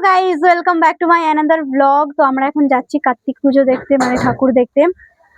Welcome back to my another blog তো আমরা এখন যাচ্ছি কার্তিক পুজো দেখতে মানে ঠাকুর দেখতে।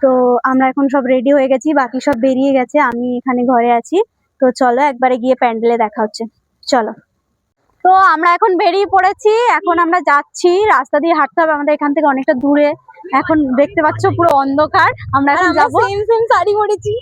তো আমরা এখন সব রেডি হয়ে গেছি বাকি সব বেরিয়ে গেছে আমি এখানে ঘরে আছি। তো চলো একবারে গিয়ে প্যান্ডেলে দেখা হচ্ছে। চলো। তো আমরা এখন বেরিয়ে পড়েছি এখন আমরা যাচ্ছি রাস্তা দিয়ে হাঁটতে হবে আমাদের এখান থেকে অনেকটা দূরে। এখন দেখতে পাচ্ছ পুরো অন্ধকার আমরা এখন যাব। সেম সেম শাড়ি পরেছি।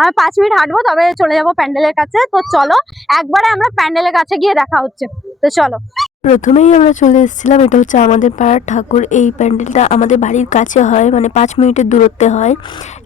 আর পাঁচ মিনিট হাঁটবো তবে চলে যাব প্যান্ডেলের কাছে। তো চলো একবারে আমরা প্যান্ডেলের কাছে গিয়ে দেখা হচ্ছে। তো চলো। প্রথমেই আমরা চলে এসেছিলাম, এটা হচ্ছে আমাদের পাড়ার ঠাকুর। এই প্যান্ডেলটা আমাদের বাড়ির কাছে হয় মানে পাঁচ মিনিটের দূরত্বে হয়।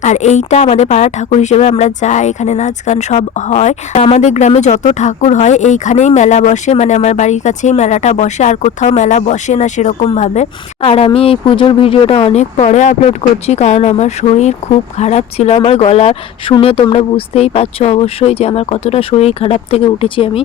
আর এইটা আমাদের পাড়ার ঠাকুর হিসেবে আমরা যাই, এখানে নাচ গান সব হয়। আমাদের গ্রামে যত ঠাকুর হয়, এইখানেই মেলা বসে মানে আমার বাড়ির কাছেই মেলাটা বসে, আর কোথাও মেলা বসে না সেরকমভাবে। আর আমি এই পুজোর ভিডিওটা অনেক পরে আপলোড করছি, কারণ আমার শরীর খুব খারাপ ছিল, আমার গলা শুনে তোমরা বুঝতেই পারছ অবশ্যই যে আমার কতটা শরীর খারাপ থেকে উঠেছি আমি।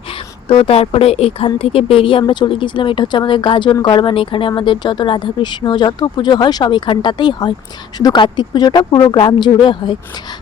তো তারপরে এখান থেকে বেরিয়ে আমরা চলে গিয়েছিলাম। এটা হচ্ছে আমাদের গাজন গড় মানে এখানে আমাদের যত রাধাকৃষ্ণ, যত পুজো হয় সব এখানটাতেই হয়। শুধু কার্তিক পুজোটা পুরো গ্রাম জুড়ে হয়।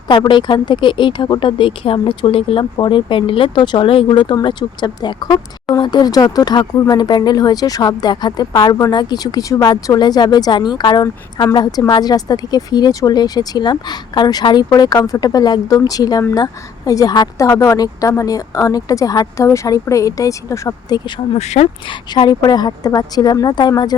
তারপরে এখান থেকে এই ঠাকুরটা দেখে আমরা চলে গেলাম পরের প্যান্ডেলে। তো চলো এগুলো তোমরা চুপচাপ দেখো। তোমাদের যত ঠাকুর মানে প্যান্ডেল হয়েছে সব দেখাতে পারব না। কিছু কিছু বাদ চলে যাবে জানি, কারণ আমরা হচ্ছে মাঝ রাস্তা থেকে ফিরে চলে এসেছিলাম। কারণ শাড়ি পরে কমফোর্টেবল একদম ছিলাম না। এই যে হাঁটতে হবে অনেকটা মানে অনেকটা যে হাঁটতে হবে শাড়ি পরে এটাই ছিল সব থেকে সমস্যার। শাড়ি পরে হাঁটতে পারছিলাম না, তাই মাঝ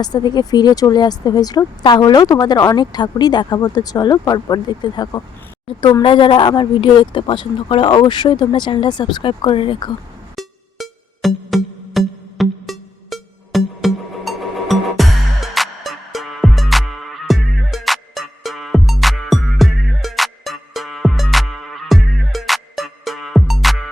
রাস্তা থেকে ফিরে চলে আসতে হয়েছিল। তাহলেও তোমাদের অনেক ঠাকুরই দেখাবো, তো চলো পরপর দেখতে থাকো। তোমরা যারা আমার ভিডিও দেখতে পছন্দ করো, অবশ্যই তোমরা চ্যানেলটা সাবস্ক্রাইব করে রেখো।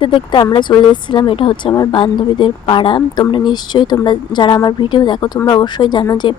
দেখতে দেখতে আমরা চলে এসেছিলাম, এটা হচ্ছে আমার বান্ধবীদের পাড়া। তোমরা নিশ্চয়ই তোমরা যারা আমার ভিডিও দেখো, তোমরা অবশ্যই জানো যে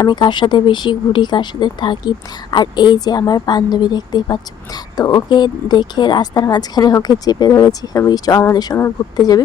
আমি কার সাথে বেশি ঘুরি, কার সাথে থাকি। আর এই যে আমার বান্ধবী দেখতেই পাচ্ছ। তো ওকে দেখে রাস্তার মাঝখানে ওকে চেপে ধরেছি আমি চ আমাদের সঙ্গে ঘুরতে যাবি?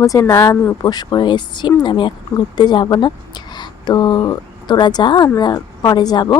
বলছে, না, আমি উপোস করে এসেছি, আমি এখন ঘুরতে যাব না। তো তোরা যা, আমরা পরে যাব।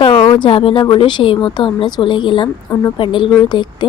তো ও যাবে না বলে সেই মতো আমরা চলে গেলাম অন্য প্যান্ডেলগুলো দেখতে।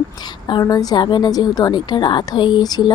কারণ ও যাবে না যেহেতু অনেকটা রাত হয়ে গিয়েছিল।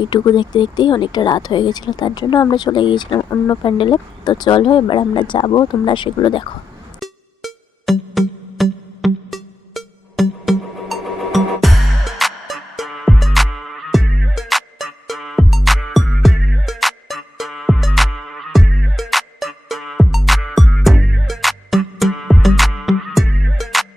এইটুকু দেখতে দেখতেই অনেকটা রাত হয়ে গেছিল। তার জন্য আমরা চলে গিয়েছিলাম অন্য প্যান্ডেলে। তো চলো এবার আমরা যাব, তোমরা সেগুলো দেখো।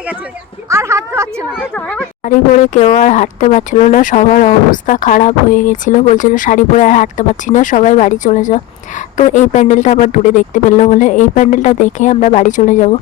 হয়ে গেছে। আর হাঁটতে পারছে না। শাড়ি পরে কেউ আর হাঁটতে পারছিল না, সবার অবস্থা খারাপ হয়ে গেছিল, বলছিল শাড়ি পরে আর হাঁটতে পারছি না, সবাই বাড়ি চলে যাও। তো এই প্যান্ডেলটা আবার দূরে দেখতে পেল বলে, এই প্যান্ডেলটা দেখে আমরা বাড়ি চলে যাব।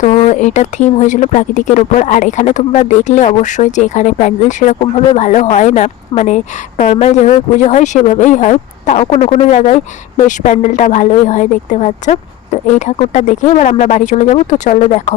তো এটা থিম হয়েছিল প্রাকৃতিকের ওপর আর এখানে তোমরা দেখলে অবশ্যই যে এখানে প্যান্ডেল সেরকমভাবে ভালো হয় না। মানে নর্মাল যেভাবে পুজো হয়, সেভাবেই হয়। তাও কোনো কোনো জায়গায় বেশ প্যান্ডেলটা ভালোই হয় দেখতে পাচ্ছ। তো এই ঠাকুরটা দেখে এবার আমরা বাড়ি চলে যাব। তো চলো দেখো।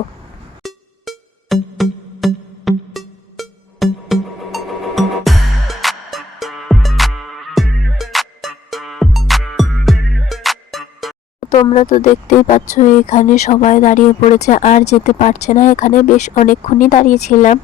তোমরা তো দেখতেই পাচ্ছ, এখানে সবাই দাঁড়িয়ে পড়েছে। আর যেতে পারছে না, এখানে বেশ অনেকক্ষণই দাঁড়িয়েছিলাম।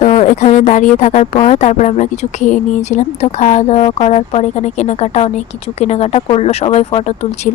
তো এখানে দাঁড়িয়ে থাকার পর তারপর আমরা কিছু খেয়ে নিয়েছিলাম। তো খাওয়া দাওয়া করার পর এখানে কেনাকাটা, অনেক কিছু কেনাকাটা করল, সবাই ফটো তুলছিল।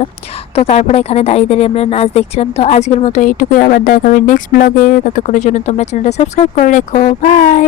তো তারপরে এখানে দাঁড়িয়ে দাঁড়িয়ে আমরা নাচ দেখছিলাম। তো আজকের মতো এইটুকুই, আবার দেখা হবে নেক্সট ব্লগে ততক্ষণের জন্য তোমরা চ্যানেলটা সাবস্ক্রাইব করে রেখো। বাই